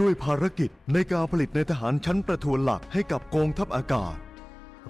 ด้วยภารกิจในการผลิตในทหารชั้นประทวนหลักให้กับกองทัพอากาศ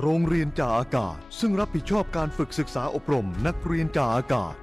โรงเรียนจ่าอากาศ ซึ่งรับผิดชอบการฝึกศึกษาอบรม นักเรียนจ่าอากาศ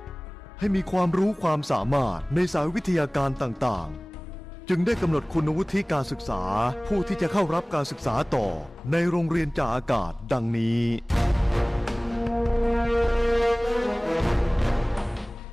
ให้มีความรู้ความสามารถในสายวิทยาการต่างๆ จึงได้กำหนดคุณวุฒิการศึกษา ผู้ที่จะเข้ารับการศึกษาต่อในโรงเรียนจ่าอากาศ ดังนี้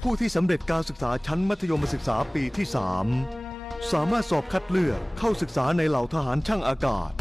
ผู้ที่สำเร็จการศึกษาชั้นมัธยมศึกษาปีที่ 3 สามารถสอบคัดเลือกเข้าศึกษาในเหล่าทหารช่างอากาศ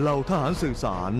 เหล่าทหารสื่อสาร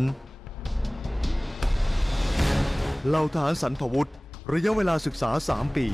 เหล่าทหารสันพวุธระยะเวลาศึกษา 3 ปี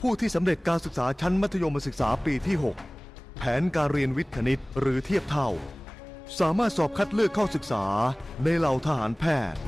ผู้ที่สำเร็จการศึกษาชั้นมัธยมศึกษาปีที่ 6 แผนการเรียนวิทย์คณิตหรือเทียบเท่า สามารถสอบคัดเลือกเข้าศึกษาในเหล่าทหารแพทย์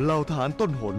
เหล่าทหารต้นหน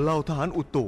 เหล่าทหารอุตุ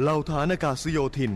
เหล่าทหารอากาศโยธิน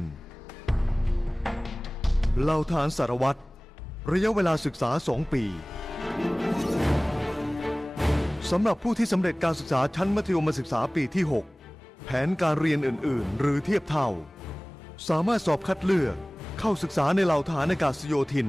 เหล่าทหารสารวัตรระยะเวลาศึกษา 2 ปีสำหรับผู้ที่สำเร็จการศึกษาชั้นมัธยมศึกษาปีที่ 6 แผนการเรียนอื่น ๆ หรือเทียบเท่า สามารถสอบคัดเลือกเข้าศึกษาในเหล่าทหารอากาศโยธิน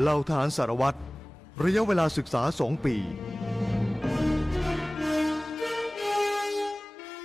เหล่าทหารสารวัตรระยะเวลาศึกษา2ปี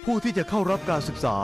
ผู้ที่จะเข้ารับการศึกษา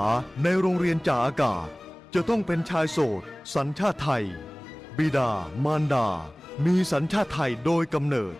ในโรงเรียนจ่าอากาศ จะต้องเป็นชายโสด สัญชาติไทย บิดา มารดา มีสัญชาติไทยโดยกำเนิด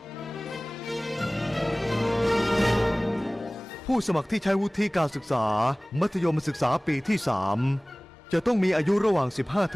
ผู้สมัครที่ใช้วุฒิการศึกษา มัธยมศึกษาปีที่ 3 จะต้องมีอายุระหว่าง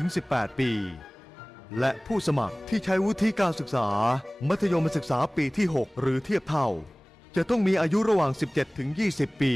15-18 ปี และผู้สมัครที่ใช้วุฒิการศึกษา มัธยมศึกษาปีที่ 6 หรือเทียบเท่า จะต้องมีอายุระหว่าง 17 ถึง 20 ปี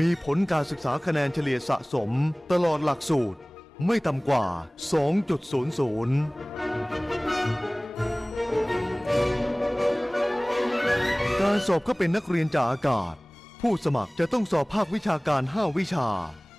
มีผลการศึกษาคะแนนเฉลี่ยสะสมตลอดหลักสูตร ไม่ต่ำกว่า 2.00 การสอบเข้าเป็นนักเรียนจ่าอากาศ ผู้สมัครจะต้องสอบภาควิชาการ 5 วิชา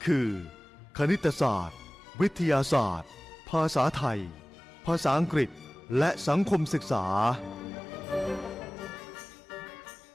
คือ คณิตศาสตร์ วิทยาศาสตร์ ภาษาไทย ภาษาอังกฤษ และสังคมศึกษา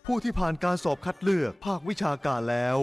ผู้ที่ผ่านการสอบคัดเลือกภาควิชาการแล้ว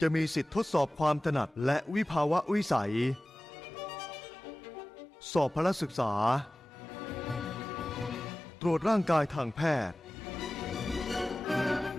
จะมีสิทธิทดสอบความถนัดและวิภาวะวิสัย สอบพละศึกษา ตรวจร่างกายทางแพทย์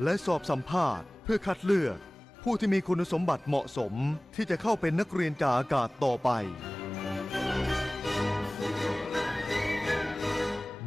และสอบสัมภาษณ์เพื่อคัดเลือก ผู้ที่มีคุณสมบัติเหมาะสมที่จะเข้าเป็นนักเรียนจ่าอากาศต่อไป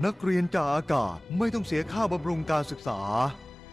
นักเรียนจ่าอากาศไม่ต้องเสียค่าบำรุงการศึกษา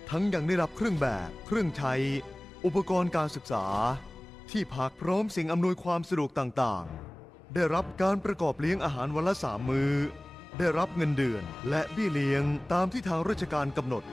ทั้งยังได้รับเครื่องแบบ เครื่องใช้ อุปกรณ์การศึกษา ที่พักพร้อมสิ่งอำนวยความสะดวกต่างๆ ได้รับการประกอบเลี้ยงอาหารวันละสามมือ้อ ได้รับเงินเดือนและเบี้ยเลี้ยงตามที่ทางราชการกำหนด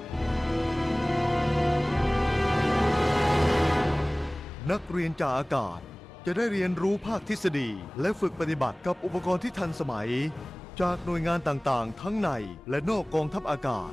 นักเรียนจ่าอากาศจะได้เรียนรู้ภาคทฤษฎี และฝึกปฏิบัติกับอุปกรณ์ที่ทันสมัย จากหน่วยงานต่างๆ ทั้งในและนอกกองทัพอากาศ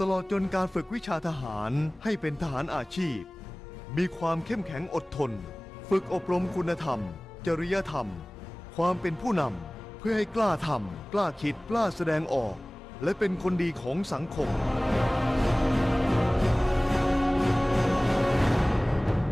ตลอดจนการฝึกวิชาทหารให้เป็นทหารอาชีพ มีความเข้มแข็งอดทน ฝึกอบรมคุณธรรม จริยธรรม ความเป็นผู้นำเพื่อให้กล้าทำกล้าคิดกล้าแสดงออก และเป็นคนดีของสังคม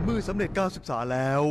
เมื่อสำเร็จการศึกษาแล้ว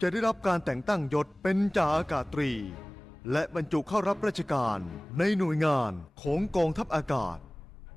จะได้รับการแต่งตั้งยศเป็นจ่าอากาศตรี และบรรจุเข้ารับราชการในหน่วยงานของกองทัพอากาศ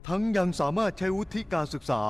ทั้งยังสามารถใช้วุฒิการศึกษา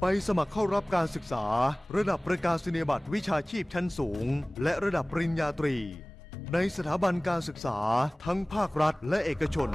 ไปสมัครเข้ารับการศึกษา ระดับประกาศนียบัตรวิชาชีพชั้นสูง และระดับปริญญาตรี ในสถาบันการศึกษาทั้งภาครัฐและเอกชน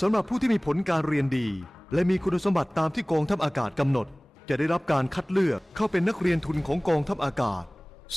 สำหรับผู้ที่มีผลการเรียนดี และมีคุณสมบัติตามที่กองทัพอากาศกำหนด จะได้รับการคัดเลือกเข้าเป็นนักเรียนทุนของกองทัพอากาศ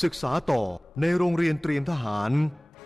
ศึกษาต่อในโรงเรียนเตรียมทหาร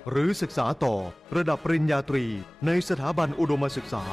หรือศึกษาต่อระดับปริญญาตรีในสถาบันอุดมศึกษา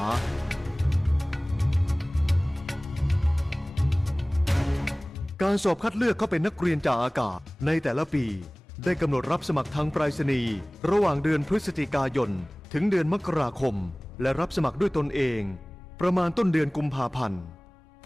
การสอบคัดเลือกเข้าเป็นนักเรียนจากอากาศในแต่ละปี ได้กำหนดรับสมัครทางไปรษณีย์ระหว่างเดือนพฤศจิกายน ถึงเดือนมกราคม และรับสมัครด้วยตนเอง ประมาณต้นเดือนกุมภาพันธ์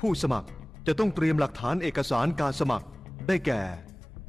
ผู้สมัคร จะต้องเตรียมหลักฐานเอกสารการสมัคร ได้แก่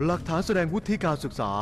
หลักฐานแสดงวุฒิการศึกษา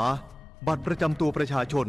บัตรประจำตัวประชาชน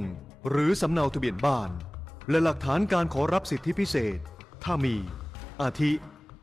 หรือสำเนาทะเบียนบ้าน และหลักฐานการขอรับสิทธิพิเศษ ถ้ามี อาทิ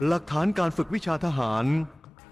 หลักฐานการฝึกวิชาทหาร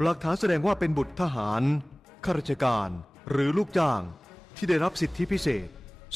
หลักฐานแสดงว่าเป็นบุตรทหารข้าราชการหรือลูกจ้างที่ได้รับสิทธิพิเศษ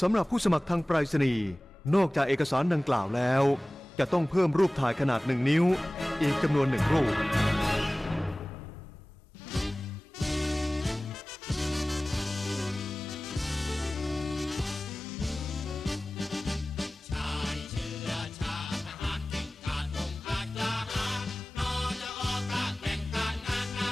สำหรับผู้สมัครทางไปรษณีย์นอกจากเอกสารดังกล่าวแล้ว จะต้องเพิ่มรูปถ่ายขนาดหนึ่งนิ้ว อีกจำนวนหนึ่งรูป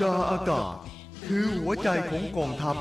จาอากาศ คือหัวใจของกองทัพ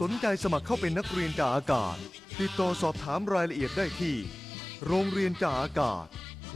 สนใจสมัครเข้าเป็นนักเรียนจ่าอากาศ ติดต่อสอบถามรายละเอียดได้ที่ โรงเรียนจ่าอากาศ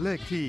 เลขที่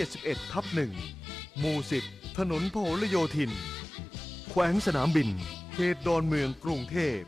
171ทับหนึ่งหมู่10ถนนพหลโยธิน แขวงสนามบิน เขตดอนเมืองกรุงเทพ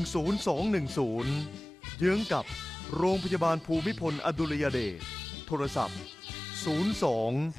10210 เยื้องกับโรงพยาบาลภูมิพลอดุลยเดช โทรศัพท์ 02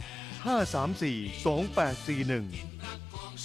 534 2841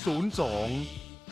02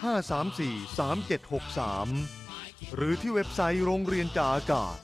534 3763 หรือที่เว็บไซต์โรงเรียนจ่าอากาศ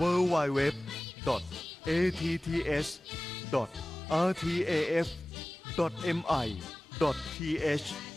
www.atts.rtaf.mi.th